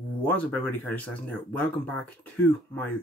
What's up everybody, Carter Session here. Welcome back to my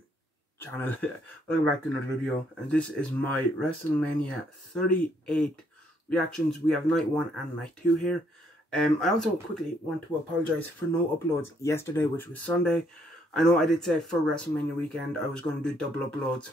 channel. Welcome back to another video. And this is my WrestleMania 38 reactions. We have night 1 and night 2 here. Um, I also quickly want to apologise for no uploads yesterday, which was Sunday. I know I did say for WrestleMania weekend I was going to do double uploads.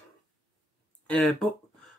Uh, but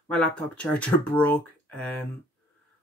my laptop charger broke. Um,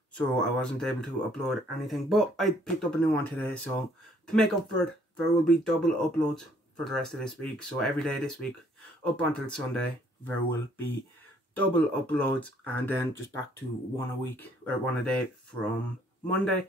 so I wasn't able to upload anything. But I picked up a new one today. So to make up for it, there will be double uploads for the rest of this week. So every day this week, up until Sunday, there will be double uploads and then just back to one a week or one a day from Monday.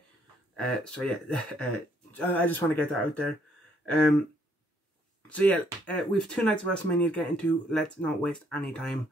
Uh, so yeah, uh, I just want to get that out there. Um, so yeah, uh, we've two nights of WrestleMania to get into. Let's not waste any time.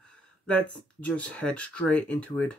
Let's just head straight into it.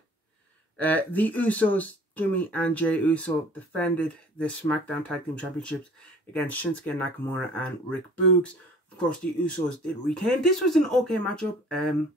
Uh, the Usos, Jimmy and Jey Uso, defended the SmackDown Tag Team Championships against Shinsuke Nakamura and Rick Boogs. Of course, the Usos did retain. This was an okay matchup. Um,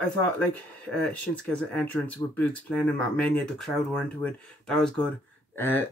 I thought like uh, Shinsuke's entrance with Boogs playing him at Mania, the crowd were into it. That was good. Uh,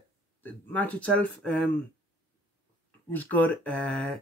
the match itself um, was good. Uh,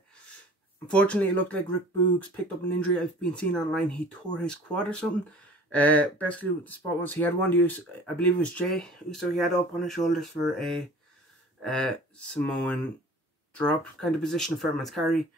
unfortunately, it looked like Rick Boogs picked up an injury. I've been seeing online he tore his quad or something. Uh, basically, the spot was he had one Uso. I believe it was Jey, So he had up on his shoulders for a uh, Samoan drop kind of position of Fireman's carry.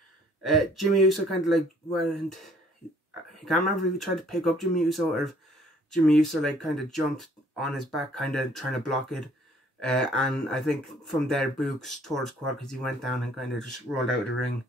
Uh, Jimmy Uso kind of like went. I can't remember if he tried to pick up Jimmy Uso or if Jimmy Uso like kind of jumped on his back, kind of trying to block it. Uh, and I think from there, Boogs towards quad because he went down and kind of just rolled out of the ring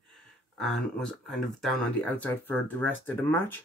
and was kind of down on the outside for the rest of the match.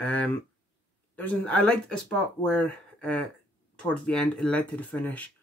Um, there's an I liked a spot where uh towards the end it led to the finish,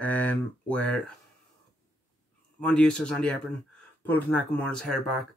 um where one of the Usos on the apron pulled Nakamura's hair back,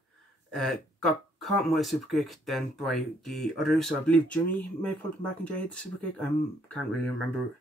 uh got caught with a super kick then by the other so I believe Jimmy may have pulled him back and Jey hit the super kick. I can't really remember.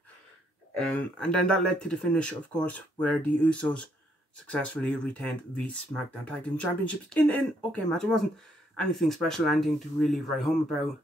Um, and then that led to the finish, of course, where the Usos successfully retained the SmackDown Tag Team Championships in an okay match. It wasn't anything special, anything to really write home about.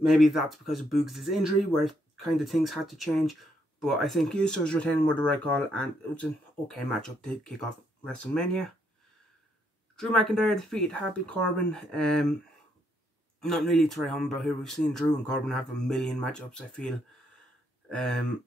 Maybe that's because of Boogs' injury, where kind of things had to change. But I think Usos retaining were the right call, and it was an okay matchup to kick off WrestleMania. Drew McIntyre defeated Happy Corbin. Um, not really to write home about here. We've seen Drew and Corbin have a million matchups, I feel. Um,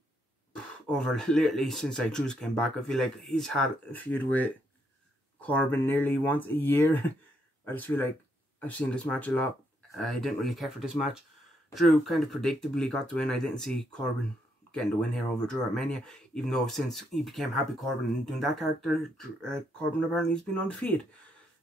over literally since like Drew's came back. I feel like he's had a feud with Corbin nearly once a year. I just feel like I've seen this match a lot. I didn't really care for this match. Drew kind of predictably got the win. I didn't see Corbin getting the win here over Drew Armenia, even though since he became Happy Corbin and doing that character, uh, Corbin apparently has been undefeated.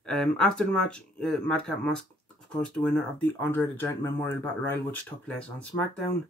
Um, after the match, uh, Madcap Moss, of course, the winner of the Andre the Giant Memorial Battle Royal, which took place on SmackDown.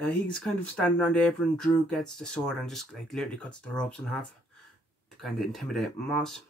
Uh, he's kind of standing on the apron. Drew gets the sword and just like literally cuts the ropes in half to kind of intimidate Moss.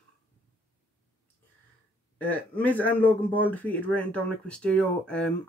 Uh, Miz and Logan Paul defeated Rey and Dominik Mysterio. Um,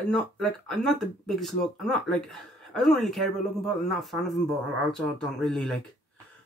I'm not like I'm not the biggest look. I'm not like I don't really care about Logan Paul. I'm not a fan of him, but I also don't really like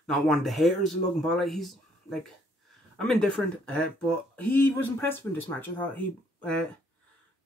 not one of the haters of Logan Paul. Like he's like I'm indifferent. Uh, but he was impressive in this match. I thought he uh,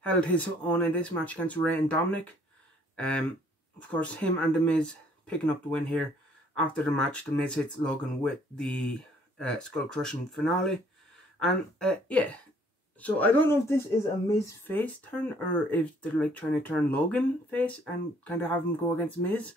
held his own in this match against Rey and Dominik. Um, of course, him and the Miz picking up the win here. After the match, the Miz hits Logan with the uh, skull crushing finale. And uh, yeah, so I don't know if this is a Miz face turn or if they're like trying to turn Logan face and kind of have him go against Miz.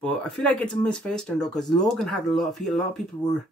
But I feel like it's a Miz face turn though because Logan had a lot of heat. a lot of people were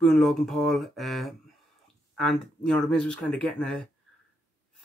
booing Logan Paul, uh, and you know the Miz was kind of getting a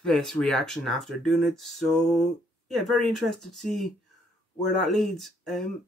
face reaction after doing it. So yeah, very interested to see where that leads. Um,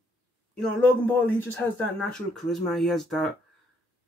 you know Logan Paul, he just has that natural charisma. He has that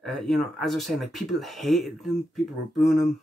uh, you know, as I was saying, like people hated him, people were booing him.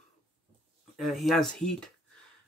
Uh, he has heat,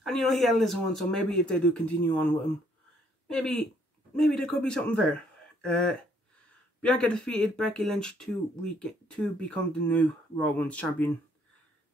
and you know he held this one, So maybe if they do continue on with him, maybe maybe there could be something there. Uh, Bianca defeated Becky Lynch to we to become the new Raw Women's Champion.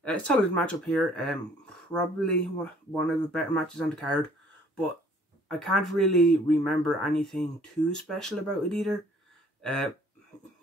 Uh, solid matchup here. Um, probably one of the better matches on the card, but I can't really remember anything too special about it either. Uh,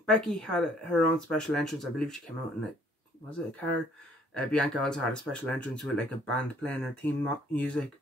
Becky had her own special entrance. I believe she came out in a, was it a car? Uh, Bianca also had a special entrance with like a band playing her theme music.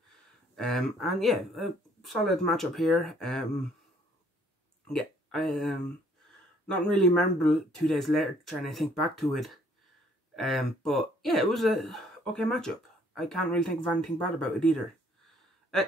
Um, and yeah, a solid matchup here. Um, yeah, I um, not really memorable two days later trying to think back to it. Um, but yeah, it was a okay matchup. I can't really think of anything bad about it either. Uh,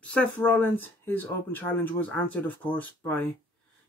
Seth Rollins, his open challenge was answered, of course, by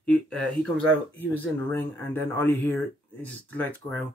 he. Uh, he comes out. He was in the ring, and then all you hear is the lights go out.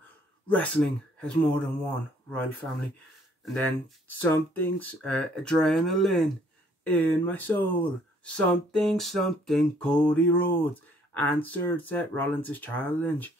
Wrestling has more than one royal family, and then something's uh, adrenaline in my soul. Something, something. Cody Rhodes answered Seth Rollins' challenge.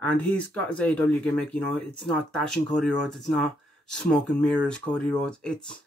And he's got his AEW gimmick, you know, it's not dashing Cody Rhodes, it's not smoke and mirrors Cody Rhodes, it's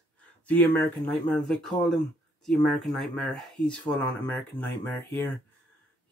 the American Nightmare. They call him the American Nightmare. He's full on American Nightmare here.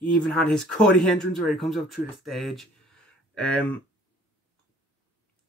He even had his Cody entrance where he comes up through the stage. Um,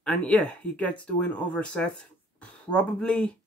and yeah, he gets the win over Seth. Probably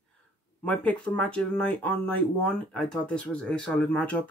my pick for match of the night on night one. I thought this was a solid matchup.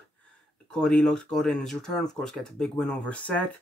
Cody looked good in his return. Of course, gets a big win over Seth.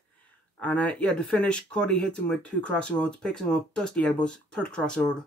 And uh, yeah, the finish, Cody hits him with two Cross Rhodes, picks him up, dusty elbows, third Cross Rhodes,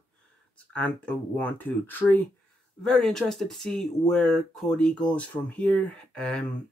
and a one, two, three. Very interested to see where Cody goes from here. Um,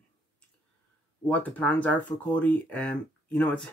what the plans are for Cody. Um, you know, it's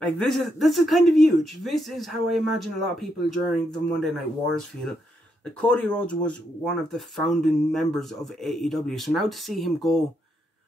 like this is this is kind of huge. This is how I imagine a lot of people during the Monday Night Wars feel. Like Cody Rhodes was one of the founding members of AEW, so now to see him go,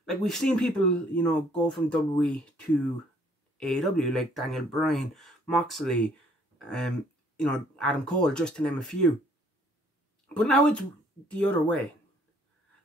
like we've seen people, you know, go from WWE to AEW, like Daniel Bryan, Moxley, um, you know, Adam Cole, just to name a few. But now it's the other way.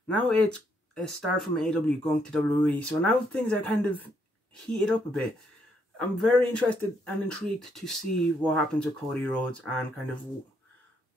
Now it's a star from AEW going to WWE. So now things are kind of heated up a bit. I'm very interested and intrigued to see what happens with Cody Rhodes and kind of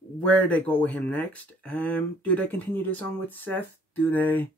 where they go with him next. Um, do they continue this on with Seth? Do they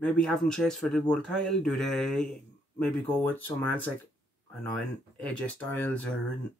maybe have him chase for the world title? Do they maybe go with someone else like I don't know in AJ Styles or in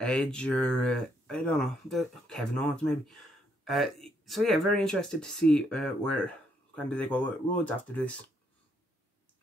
Edge or uh, I don't know the, Kevin Owens maybe. Uh, so yeah, very interested to see uh, where kind of they go with Rhodes after this.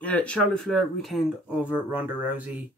Uh, Charlotte Flair retained over Ronda Rousey.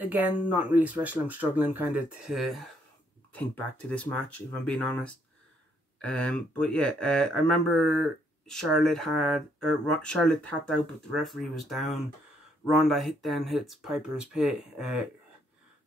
Again, not really special. I'm struggling kind of to think back to this match, if I'm being honest. Um, but yeah, uh, I remember Charlotte had or Charlotte tapped out, but the referee was down. Ronda hit, then hits Piper's Pit. Uh,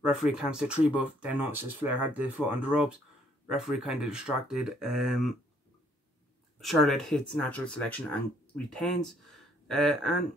referee counts to three, but then notices Flair had the foot on the ropes. Referee kind of distracted. Um, Charlotte hits natural selection and retains. Uh, and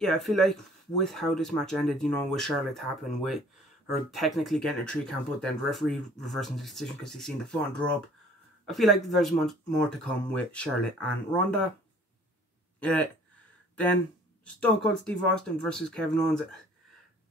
yeah, I feel like with how this match ended, you know, with Charlotte tapping, with her technically getting a three count, but then referee reversing the decision because he's seen the foot drop. I feel like there's more to come with Charlotte and Ronda. Uh, then Stone Cold Steve Austin versus Kevin Owens.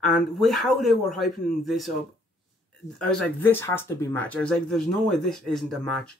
And with how they were hyping this up, I was like, this has to be match. I was like, there's no way this isn't a match.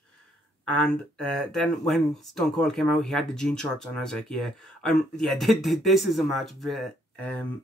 And uh, then when Stone Cold came out, he had the jean shorts and I was like, yeah, I'm yeah, this is a match. But, um,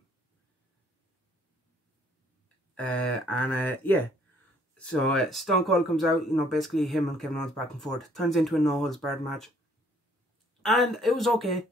uh, and uh, yeah, so uh, Stone Cold comes out. You know, basically him and Kevin Owens back and forth. Turns into a no holds barred match, and it was okay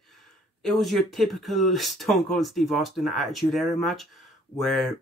it was your typical Stone Cold Steve Austin Attitude Era match where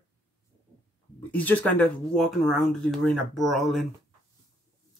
he's just kind of walking around the arena brawling,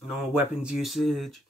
no weapons usage.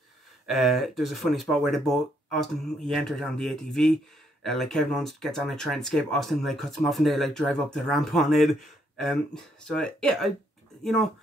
Uh, there's a funny spot where the boat, Austin he enters on the ATV. Uh, like Kevin Owens gets on a trying to escape. Austin like cuts him off and they like drive up the ramp on it. Um, so yeah, I you know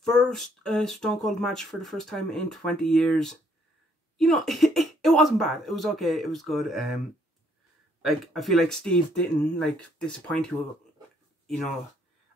first uh, Stone Cold match for the first time in twenty years. You know it, it wasn't bad. It was okay. It was good. Um, like I feel like Steve didn't like disappoint you, you know,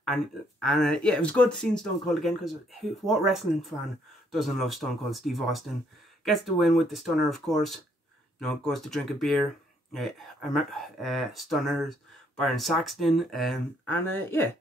and and uh, yeah, it was good seeing Stone Cold again because what wrestling fan doesn't love Stone Cold Steve Austin? Gets the win with the stunner, of course. You know, goes to drink a beer. Yeah, I remember uh, stunners, Byron Saxton, um, and uh, yeah,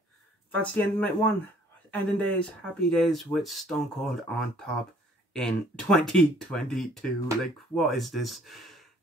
that's the end of night one. Ending days, happy days with Stone Cold on top in 2022. Like, what is this?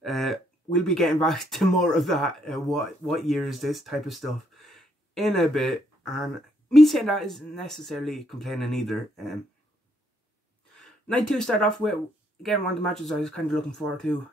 Uh, we'll be getting back to more of that. Uh, what what year is this type of stuff in a bit. And me saying that isn't necessarily complaining either. Um, night two start off with again one of the matches I was kind of looking forward to.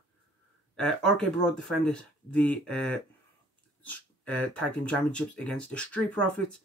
Uh, RK Bro defended the uh, uh, tag team championships against the Street Profits.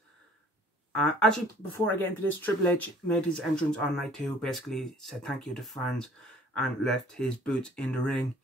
Uh, actually, before I get into this, Triple H made his entrance on night two. Basically, said thank you to fans and left his boots in the ring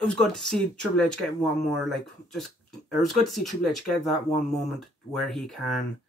it was good to see Triple H get one more like just it was good to see Triple H get that one moment where he can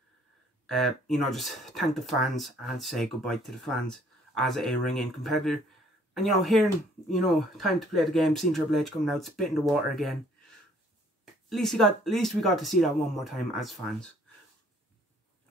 uh, you know, just thank the fans and say goodbye to the fans as a ring-in competitor. And, you know, hearing, you know, time to play the game, seeing Triple H coming out, spitting the water again. At least, he got, at least we got to see that one more time as fans.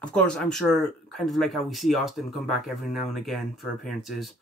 Of course, I'm sure, kind of like how we see Austin come back every now and again for appearances.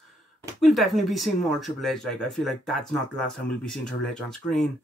We'll definitely be seeing more Triple H. Like, I feel like that's not the last time we'll be seeing Triple H on screen.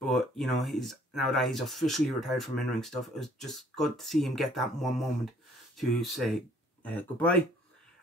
But, you know, he's now that he's officially retired from in-ring stuff, it was just good to see him get that one moment to say uh, goodbye.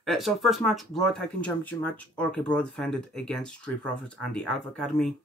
Uh, so first match, Raw Tag Team Championship match, RK Bro defended against Street Profits and the Alpha Academy.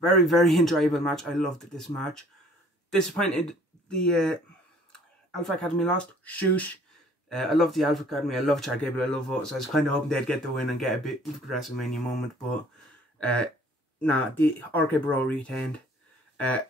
Very, very enjoyable match. I loved this match. Disappointed the uh, Alpha Academy lost. Shoosh. Uh, I love the Alpha Academy. I love Chad Gable. I love it. So I was kind of hoping they'd get the win and get a bit of WrestleMania moment. But uh, nah, the RK Bro retained. Uh,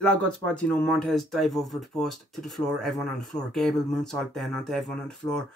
of good spots, you know, Montez dive over the post to the floor, everyone on the floor. Gable moonsault then onto everyone on the floor.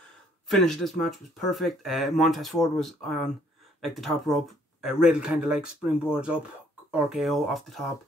Finish this match was perfect. Uh, Montez Ford was on like the top rope. Uh, Riddle kind of like springboards up, RKO off the top.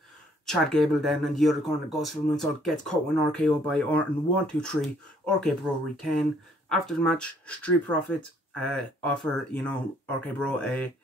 Chad Gable then in the other corner goes for the gets caught with an RKO by Orton. One, two, three. RK Bro retain. After the match, Street Profits uh, offer, you know, RK Bro a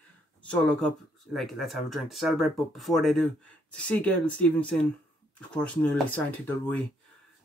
solo cup. Like, let's have a drink to celebrate. But before they do, to see Gable Stevenson, of course, newly signed to WWE,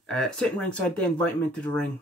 uh, sitting ringside, they invite him into the ring.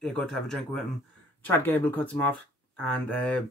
They go to have a drink with him. Chad Gable cuts him off, and uh,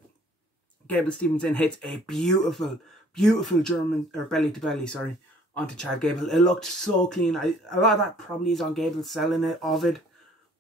Gable Stevenson hits a beautiful, beautiful German, or belly to belly, sorry, onto Chad Gable. It looked so clean. I, a lot of that probably is on Gable selling it of it.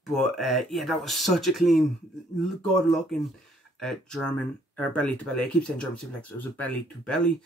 But uh, yeah, that was such a clean, good looking uh, German, or belly to belly. I keep saying German suplex, it was a belly to belly.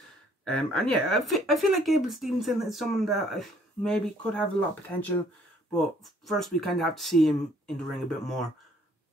Um, and yeah, I feel, I feel like Gable Stevenson is someone that I maybe could have a lot of potential. But first, we kind of have to see him in the ring a bit more.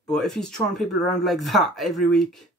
But if he's throwing people around like that every week,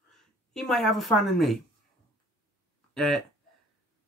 he might have a fan in me. Uh,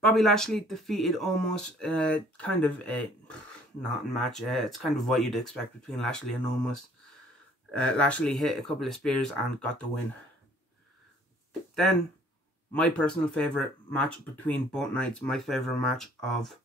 Bobby Lashley defeated almost uh, kind of a not match. Uh, it's kind of what you'd expect between Lashley and Omos. Uh, Lashley hit a couple of spears and got the win. Then my personal favorite match between both nights, my favorite match of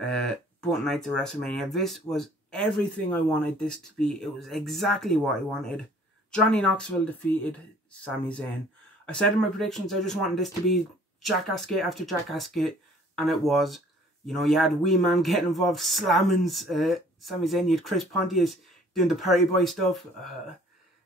uh, both nights of WrestleMania. This was everything I wanted this to be. It was exactly what I wanted. Johnny Knoxville defeated Sami Zayn. I said in my predictions, I just wanted this to be Jackass Gate after Jackass Gate, and it was. You know, you had Wee Man getting involved, slamming uh, Sami Zayn. You had Chris Pontius doing the party boy stuff. Uh,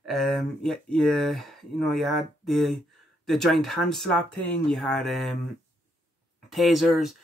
um, yeah, yeah, you know, you had the the giant hand slap thing. You had um, tasers.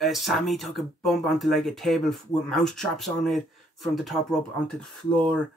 Uh, Sami took a bump onto like a table with mouse traps on it from the top rope onto the floor.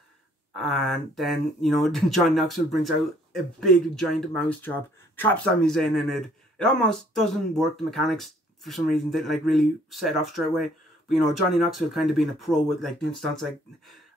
And then, you know, John Knoxville brings out a big giant mouse trap, traps Sami Zayn in it. It almost doesn't work, the mechanics for some reason didn't like really set off straight away. But you know, Johnny Knoxville kind of being a pro with like doing stunts like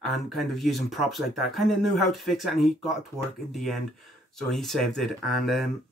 and kind of using props like that, kind of knew how to fix it and he got it to work in the end. So he saved it. And um,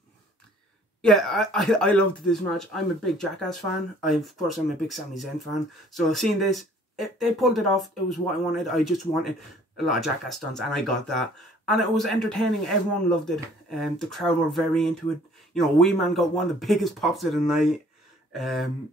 yeah, I, I, I loved this match. I'm a big Jackass fan. I, of course, I'm a big Sami Zayn fan. So seeing this, it, they pulled it off. It was what I wanted. I just wanted a lot of Jackass stunts, and I got that. And it was entertaining. Everyone loved it. Um, the crowd were very into it. You know, Wee Man got one of the biggest pops of the night. Um,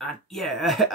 and yeah,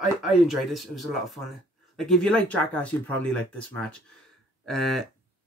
I, I, I enjoyed this. It was a lot of fun. Like, if you like Jackass, you'll probably like this match. Uh,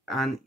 and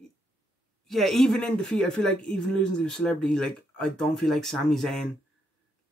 yeah, even in defeat, I feel like even losing to a celebrity, like I don't feel like Sami Zayn,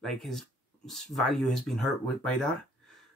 like his value has been hurt with by that.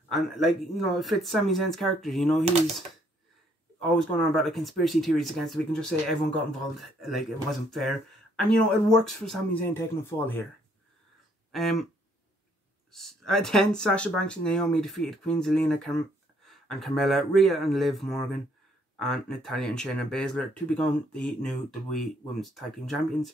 And like, you know, it fits Sami Zayn's character, you know, he's always going on about like conspiracy theories against. We can just say everyone got involved, like it wasn't fair. And you know, it works for Sami Zayn taking a fall here. Um at 10, Sasha Banks and Naomi defeated Queen Zelina Cam and Carmella, Rhea and Liv Morgan and Natalya and Shayna Baszler to become the new WWE Women's Tag Team Champions.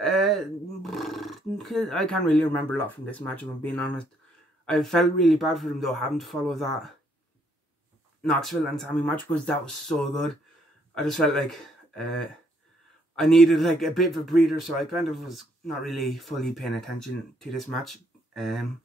Uh, I can't really remember a lot from this match, if I'm being honest. I felt really bad for them though, having to follow that Knoxville and Sami match because that was so good. I just felt like uh, I needed like a bit of a breather, so I kind of was not really fully paying attention to this match. Um,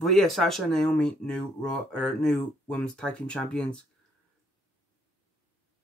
but yeah, Sasha and Naomi, new Raw or new Women's Tag Team Champions.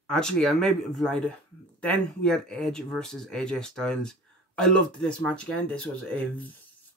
Actually, I maybe have lied. Then we had Edge versus AJ Styles. I loved this match again. This was a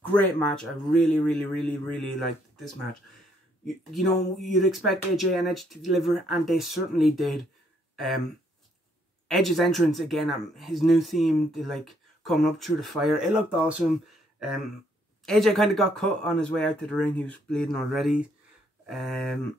great match. I really, really, really, really liked this match. You, you know, you'd expect AJ and Edge to deliver, and they certainly did. Um, Edge's entrance again, um, his new theme, the, like coming up through the fire, it looked awesome. Um, AJ kind of got cut on his way out to the ring. He was bleeding already. Um,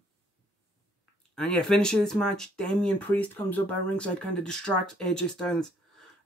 and yeah, finishing this match, Damian Priest comes up at ringside, kind of distracts AJ Styles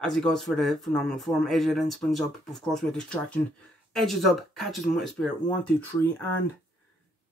as he goes for the phenomenal forearm. AJ then springs up, of course, with distraction. Edges up, catches him with a spear. One, two, three, and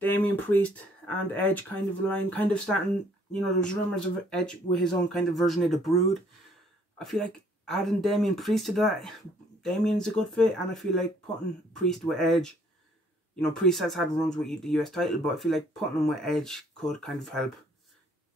Damian Priest and Edge kind of line, kind of starting. You know, there's rumors of Edge with his own kind of version of the Brood. I feel like adding Damian Priest to that, Damian's a good fit, and I feel like putting Priest with Edge. You know, Priest has had runs with the US title, but I feel like putting him with Edge could kind of help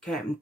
getting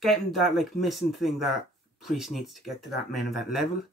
getting that like missing thing that Priest needs to get to that main event level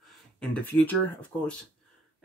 in the future, of course.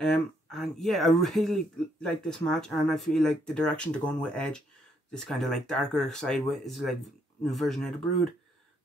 Um, and yeah, I really like this match, and I feel like the direction they're going with Edge, this kind of like darker side with is like new version of the Brood,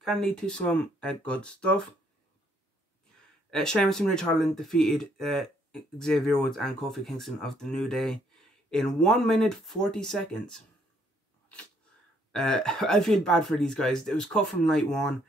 can lead to some uh, good stuff. Uh, Sheamus and Ridge Holland defeated uh, Xavier Woods and Kofi Kingston of the New Day in 1 minute 40 seconds. Uh, I feel bad for these guys. It was cut from night one.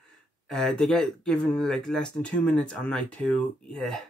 Uh, they get given like less than two minutes on night two. Yeah,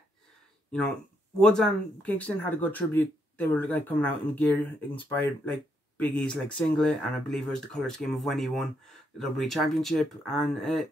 you know, Woods and Kingston had a good tribute. They were like coming out in gear inspired like Big E's like singlet, and I believe it was the color scheme of when he won the WWE Championship. And uh,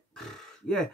yeah,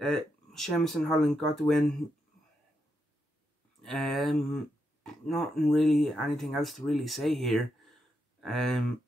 uh, Sheamus and Holland got the win. Um, not really anything else to really say here. Um,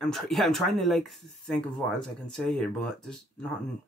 I'm try yeah, I'm trying to like think of what else I can say here, but there's nothing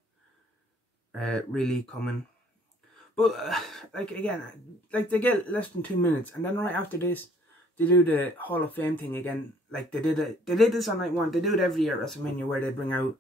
uh, really coming. But uh, like again, like they get less than two minutes, and then right after this, they do the Hall of Fame thing again. Like they did it, they did this on night one. They do it every year at WrestleMania, where they bring out,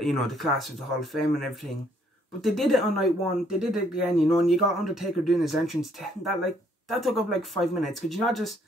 you know, the class of the Hall of Fame and everything. But they did it on night one. They did it again, you know, and you got Undertaker doing his entrance. That like that took up like five minutes. Could you not just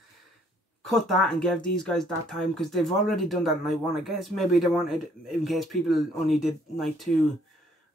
cut that and give these guys that time because they've already done that night one. I guess maybe they wanted, in case people only did night two,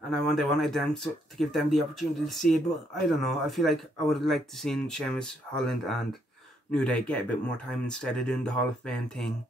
and I want wanted them to, to give them the opportunity to see it. But I don't know. I feel like I would have liked to see in Sheamus, Holland, and New Day get a bit more time instead of doing the Hall of Fame thing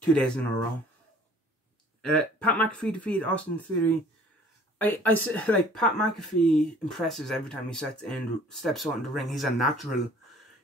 two days in a row. Uh, Pat McAfee defeated Austin Theory. I, I like Pat McAfee impresses every time he sets in steps out in the ring. He's a natural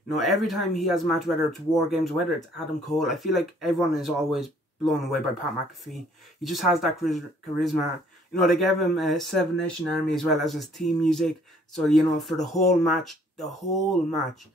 you know, every time he has a match, whether it's War Games, whether it's Adam Cole, I feel like everyone is always blown away by Pat McAfee. He just has that charisma. You know, they gave him a Seven Nation Army as well as his team music. So, you know, for the whole match, the whole match,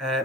uh,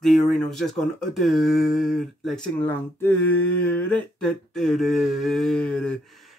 the arena was just going, uh, like singing along. you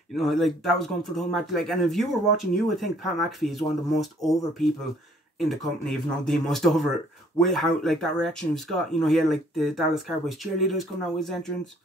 know, like that was going for the whole match. Like, and if you were watching, you would think Pat McAfee is one of the most over people in the company, if not the most over, with how like that reaction he's got. You know, he had like the Dallas Cowboys cheerleaders coming out with his entrance.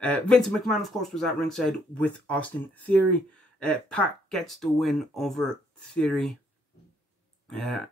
Uh, Vincent McMahon, of course, was at ringside with Austin Theory. Uh, Pat gets the win over Theory. Uh,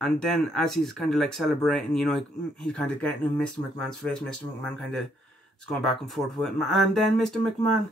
and then as he's kind of like celebrating, you know, he's kind of getting in Mr. McMahon's face. Mr. McMahon kind of is going back and forth with him. And then Mr. McMahon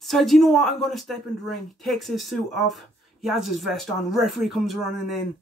decides, you know what, I'm going to step in the ring. Takes his suit off he has his vest on. Referee comes running in.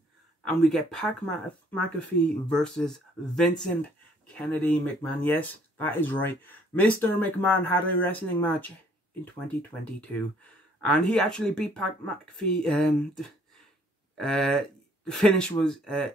And we get Pat McAfee versus Vincent Kennedy McMahon. Yes, that is right. Mr. McMahon had a wrestling match in 2022. And he actually beat Pat McAfee. Um, uh, the finish was uh,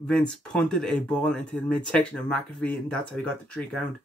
Vince punted a ball into the midsection of McAfee. And that's how he got the three count.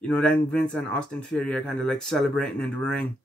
You know, then Vince and Austin Theory are kind of like celebrating in the ring.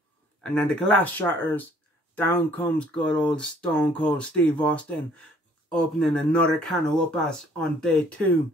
And then the glass shatters down comes good old Stone Cold Steve Austin, opening another can of whoop-ass on day two.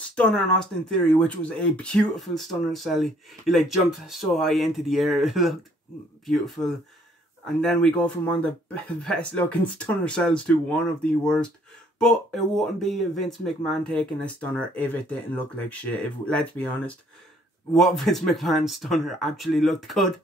Stunner on Austin Theory, which was a beautiful stunner Sally. He like jumped so high into the air, it looked beautiful. And then we go from one of the best looking stunner sells to one of the worst. But it wouldn't be Vince McMahon taking a stunner if it didn't look like shit. If let's be honest, what Vince McMahon's stunner actually looked good.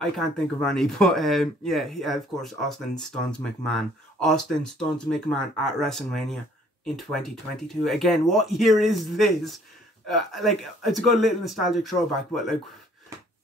I can't think of any, but um, yeah, yeah, of course, Austin stuns McMahon. Austin stuns McMahon at WrestleMania in 2022. Again, what year is this? Uh, like, it's a good little nostalgic throwback, but like,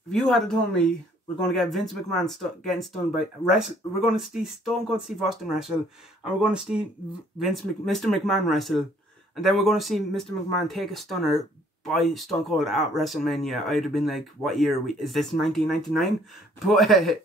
if you had told me We're going to get Vince McMahon stu getting stunned by wrestle. We're going to see Stone Cold Steve Austin wrestle, and we're going to see Vince Mc, Mr. McMahon wrestle, and then we're going to see Mr. McMahon take a stunner by Stone Cold at WrestleMania. I'd have been like, "What year we, is this? 1999?" But uh,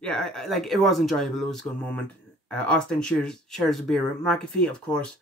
yeah, I, I, like it was enjoyable. It was a good moment. Uh, Austin shares shares a beer with McAfee, of course.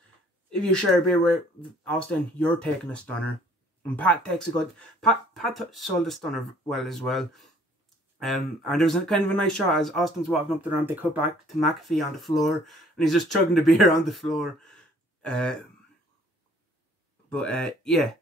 If you share a beer with Austin, you're taking a stunner. And Pat takes a good Pat Pat sold the stunner well as well. Um, and there was a kind of a nice shot as Austin's walking up the ramp. They cut back to McAfee on the floor, and he's just chugging the beer on the floor. Uh, but uh, yeah,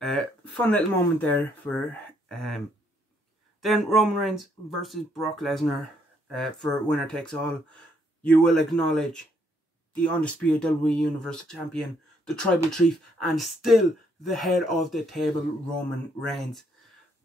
uh, fun little moment there for um. Then Roman Reigns versus Brock Lesnar uh, for winner takes all. You will acknowledge the undisputed WWE Universal Champion, the Tribal Chief, and still the head of the table, Roman Reigns.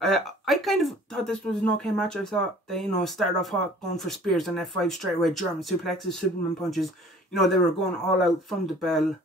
Uh, I kind of thought this was an okay match. I thought they, you know, started off hot, going for spears and F5 straight away, German suplexes, Superman punches. You know, they were going all out from the bell.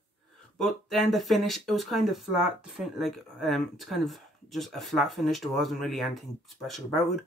But then the finish, it was kind of flat. The fin like, um, it's kind of just a flat finish. There wasn't really anything special about it.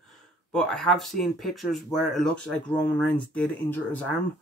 But I have seen pictures where it looks like Roman Reigns did injure his arm.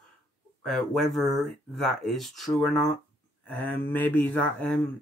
Uh, whether that is true or not, um, maybe that um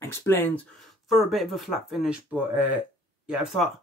explains for a bit of a flat finish. But uh, yeah, I thought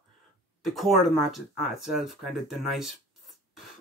the core of the match at itself, kind of the nice,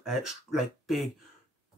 uh, like big,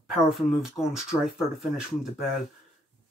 powerful moves going straight for the finish from the bell.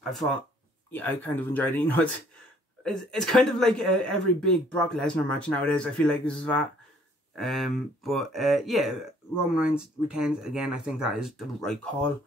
I thought, yeah, I kind of enjoyed it. You know, it's it's, it's kind of like uh, every big Brock Lesnar match nowadays. I feel like this is that. Um, but uh, yeah, Roman Reigns retains again. I think that is the right call.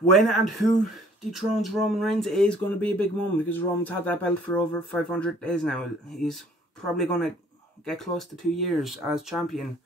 When and who dethrones Roman Reigns is going to be a big moment because Roman's had that belt for over 500 days now. He's probably going to get close to two years as champion.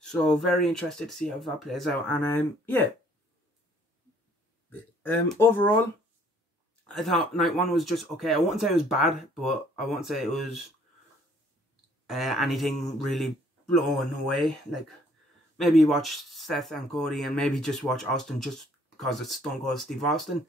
So very interested to see how that plays out. And um, yeah, um, overall, I thought night one was just okay. I wouldn't say it was bad, but I won't say it was uh, anything really blowing away. Like maybe watch Seth and Cody, and maybe just watch Austin just because it's Stone Cold Steve Austin.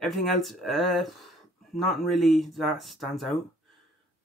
Everything else, uh, not really that stands out.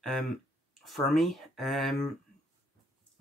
Um, for me, um,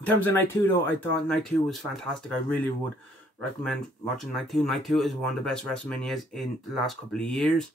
in terms of night two though, I thought night two was fantastic. I really would recommend watching night two. Night two is one of the best WrestleManias in the last couple of years.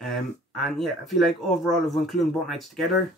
Um, and yeah, I feel like overall, if we're including both nights together,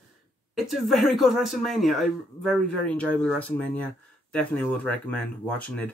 it's a very good WrestleMania. I very very enjoyable WrestleMania. Definitely would recommend watching it.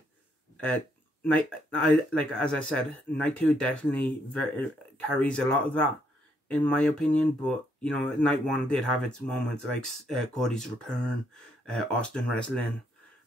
Uh, night I like as I said, night two definitely very carries a lot of that in my opinion. But you know, night one did have its moments like uh, Cody's return, uh, Austin wrestling,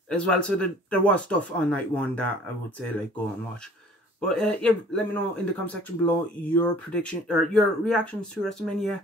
as well. So there there was stuff on night one that I would say like go and watch. But uh, yeah, let me know in the comment section below your prediction or your reactions to WrestleMania.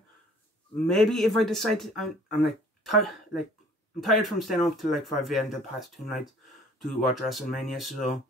Maybe if I decide to, I'm, I'm like tired, like I'm tired from staying up till like five a.m. the past two nights to watch WrestleMania. So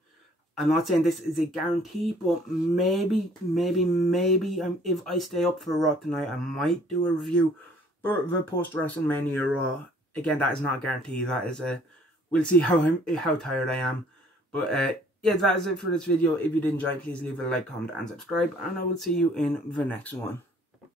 I'm not saying this is a guarantee, but maybe, maybe, maybe um, if I stay up for Raw tonight, I might do a review for the post WrestleMania Raw. Again, that is not a guarantee. That is a we'll see how I'm how tired I am. But uh, yeah, that is it for this video. If you did enjoy, please leave a like, comment, and subscribe, and I will see you in the next one.